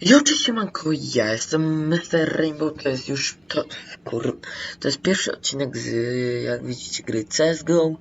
I oczywiście manko, ja jestem Mr. Rainbow, to jest już, to, kur... To jest pierwszy odcinek z, jak widzicie, gry CSGO.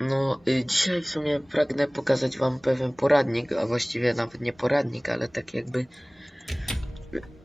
No, y, dzisiaj w sumie pragnę pokazać wam pewien poradnik, a właściwie nawet nie poradnik, ale tak jakby...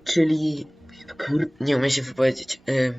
Czyli, nie umiem się wypowiedzieć. Y,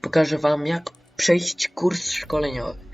pokażę wam, jak przejść kurs szkoleniowy.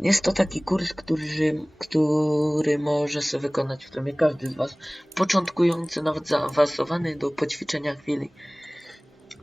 Jest to taki kurs, który, który może sobie wykonać w sumie każdy z Was, początkujący, nawet zaawansowany do poćwiczenia chwili.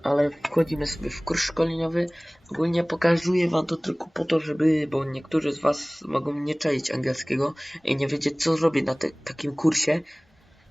Ale wchodzimy sobie w kurs szkoleniowy. Ogólnie pokazuję Wam to tylko po to, żeby, bo niektórzy z Was mogą nie czaić angielskiego i nie wiedzieć, co zrobić na te, takim kursie,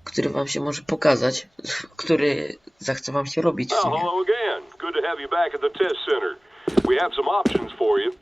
który Wam się może pokazać, który zachce Wam się robić w sumie. We have some options for you.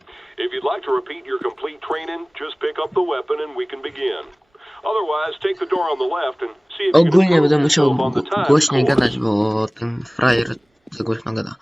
If you'd like to repeat your complete training, just pick up the weapon and we can begin. Otherwise, take the door on the left and see if you can Ogólnie będę musiał głośniej gadać, bo ten frajer za głośno gada.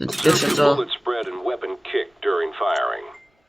Więc pierwsze co,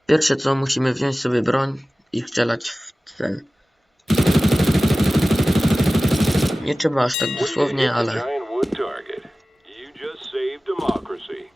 pierwsze co musimy wziąć sobie broń i strzelać w cel. Nie trzeba aż tak dosłownie, ale giant wood target. You just saved democracy.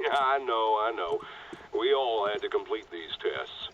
Yeah, I know, I know. We all had to complete these tests.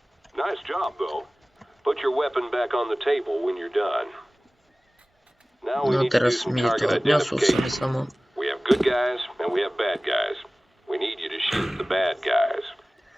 Nice job, though. Put your weapon back on the table when you're done. Now we no need to do teraz some mnie to odniosło w sumie identification. samo. We have good guys and we have bad guys. We need you to shoot the bad guys.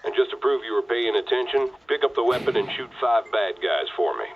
And just to prove you were paying attention, pick up the weapon and shoot five bad guys for me.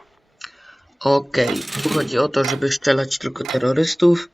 Okej, tu chodzi o to, żeby strzelać tylko terrorystów.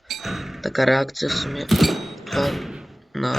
Taka reakcja w sumie na...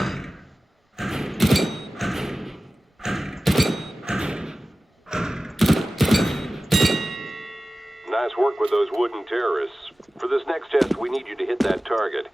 terrorists. For this next test, we need you to hit that target.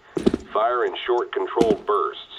Fire in short, controlled bursts.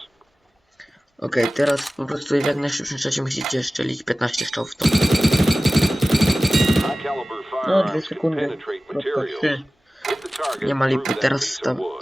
Okej, teraz po prostu w jak najszybszym czasie musicie strzelić 15 strzałów w to. High caliber No, dwie firearms can sekundy. penetrate Kropka materials. trzy. Hit the target. Nie ma lipy, that teraz piece of wood.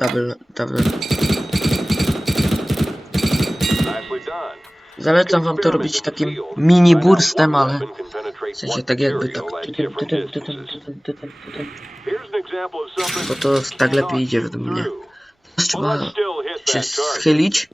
Nicely done. Zalecam wam to robić takim mini burstem, ale w sensie tak jakby tak. Bo to tak lepiej idzie według mnie. Teraz trzeba się schylić.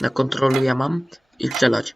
Na kontrolu ja mam i strzelać.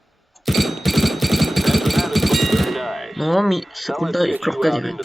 No mi sekunda i kropka 9.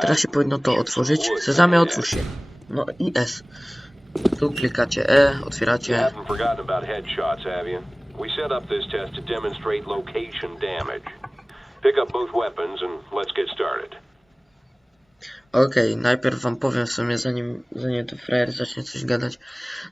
Teraz się powinno to otworzyć. Sezamie otwórz się. No i S. Tu klikacie E, otwieracie. We set up this test to demonstrate location damage. Pick up both weapons and let's get started. Okej, najpierw wam powiem w sumie, zanim, zanim ten frajer zacznie coś gadać,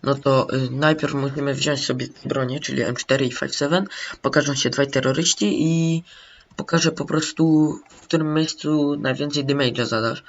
no to y, najpierw musimy wziąć sobie bronię, czyli M4 i 5.7, pokażą się dwaj terroryści i pokażę po prostu, w którym miejscu najwięcej damage'a zadasz.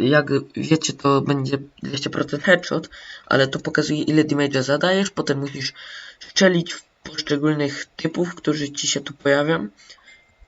Jak wiecie, to będzie 200% headshot, ale to pokazuje ile damage'a zadajesz, potem musisz strzelić w poszczególnych typów, którzy ci się tu pojawią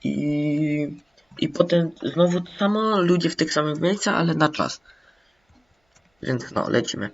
i i potem znowu to samo, ludzie w tych samych miejscach, ale na czas. Więc no, lecimy.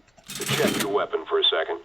Check your weapon for a second.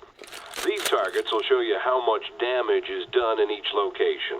These targets will show you how much damage is done in each location.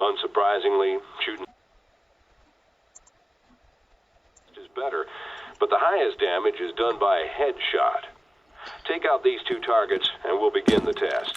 Unsurprisingly, shooting is better, but the highest damage is done by a headshot. Take out these two targets and we'll begin the test.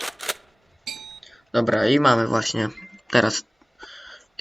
Dobra, i mamy właśnie. Teraz.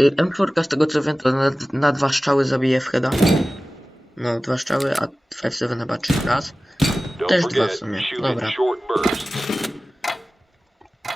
Y, M4 z tego co wiem, to na, na dwa strzały zabije w heada. No, dwa strzały, a 5-7 chyba trzy raz. Też dwa w sumie. Dobra.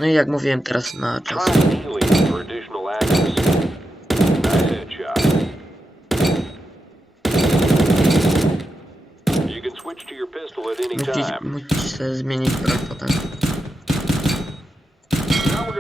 No i jak mówiłem teraz na czas. time. musicie sobie zmienić broń potem. Now we're gonna see how fast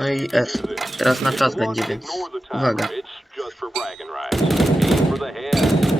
No i this. Teraz na czas będzie, więc uwaga.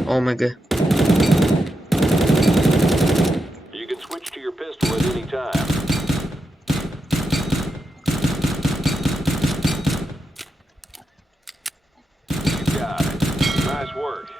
Omega.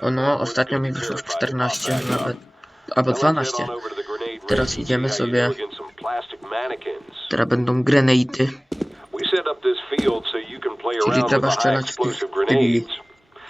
O no, ostatnio mi wyszło w 14 nawet. Albo 12. Teraz idziemy sobie- Teraz będą grenady. Czyli trzeba strzelać w tych debili.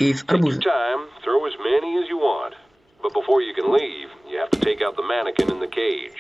I w Take your arbuzy. time, throw as many as you want. But before you can leave, you have to take out the mannequin in the cage.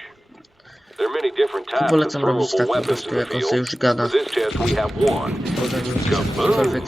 There are many different types of Polecam robić tak throwable po weapons prostu, in the jak on field. sobie już gada. For this test, we have one. Bo zanim cokolwiek...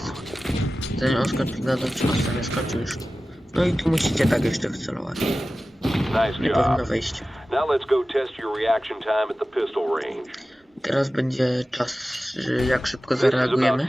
Zanim on skończy gadać, on sobie skończył już. No i tu musicie tak jeszcze wcelować. Nice Nie job. powinno wejść. Now let's go test your reaction time at the pistol range. Teraz będzie czas, że jak szybko zareagujemy.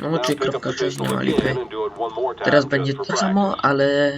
No, czyli kropka the sześć nie pistol ma time Teraz będzie to samo, ale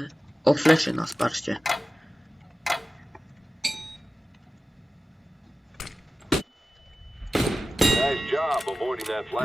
o fleszy nas, patrzcie.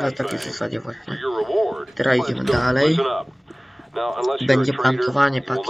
Na takiej flashbang. zasadzie właśnie. Teraz idziemy dalej. Będzie plantowanie, you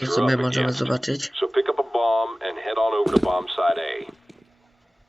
to sobie możemy zobaczyć.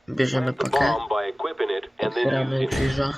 Bierzemy pakę, otwieramy krzyża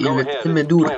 i lecimy dur.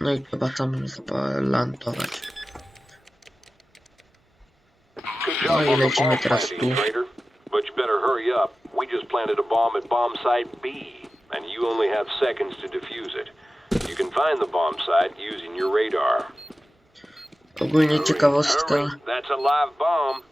No i trzeba sam zaplantować. Good No i lecimy teraz tu. But you better hurry up. We just planted a bomb at bomb site B, and you only have seconds to defuse it. You can find the bomb site using your radar. Ogólnie ciekawostka, hurry. That's a live bomb.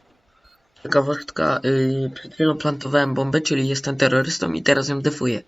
ciekawostka, yy, przed chwilą plantowałem bombę, czyli jestem terrorystą i teraz ją defuję.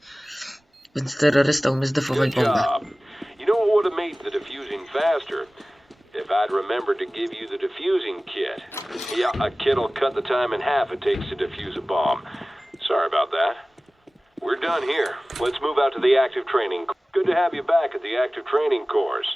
Więc terrorysta umie zdefować bombę. You know what would have made the defusing faster? If I'd remembered to give you the defusing kit. Yeah, a kit'll cut the time in half it takes to defuse a bomb. Sorry about that. We're done here. Let's move out to the active training. Good to have you back at the active training course.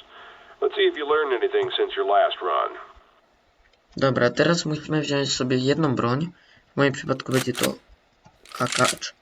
Let's see if you learned anything since your last run. Dobra, teraz musimy wziąć sobie jedną broń. W moim przypadku będzie to hakacz.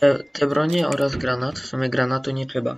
Te, te bronie oraz granat. W sumie granatu nie trzeba.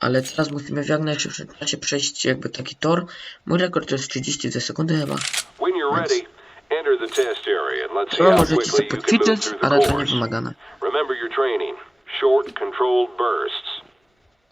Ale teraz musimy w jak najszybszym czasie przejść jakby taki tor. Mój rekord to jest 32 sekundy chyba. When you're Nice. ready, enter the test area and let's see To how możecie quickly sobie you can move podkwiczyć, through the ale to nie wymagane. Training. Short, controlled bursts.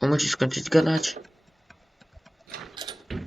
On musi skończyć gadać.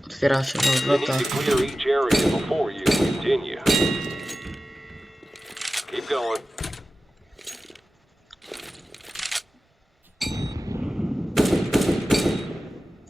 Otwiera się You małżota. need to clear each area before you continue. Keep going.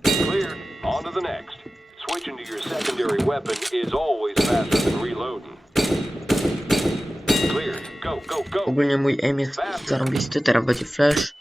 Clear. On to the next. Switching to your secondary weapon is always faster than reloading. Ogólnie mój aim jest zarąbisty, teraz będzie flash.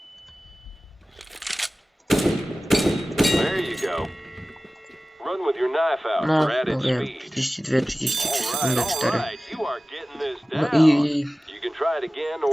No, speed. 32, 33 All sekundy, right, 4. all right. You are getting this No i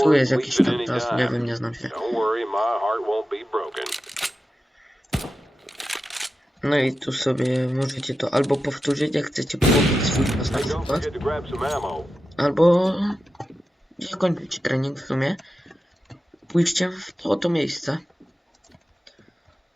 tu jest jakiś tam czas, nie time. wiem, nie znam się. No i tu sobie możecie to albo powtórzyć, jak chcecie połowić swój czas na przykład, albo zakończyć trening w sumie. Pójście w to oto miejsce.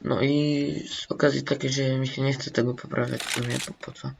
No i z okazji takiej, że mi się nie chce tego poprawiać w sumie, po, po co?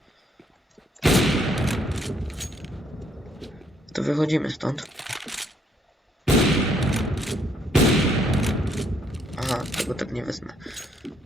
To wychodzimy stąd. Aha, tego tak nie wezmę.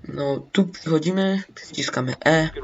No, tu przychodzimy, przyciskamy E. To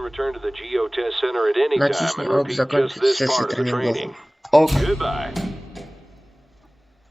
Naciśnij ok, zakończyć sesję treningową. Ok.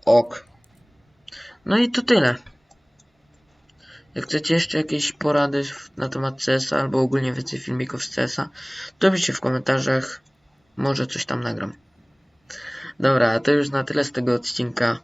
Ok. No i to tyle. Jak chcecie jeszcze jakieś porady na temat CS-a albo ogólnie więcej filmików z CS-a, to piszcie w komentarzach. Może coś tam nagram. Dobra, to już na tyle z tego odcinka.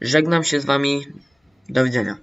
Żegnam się z wami. Do widzenia.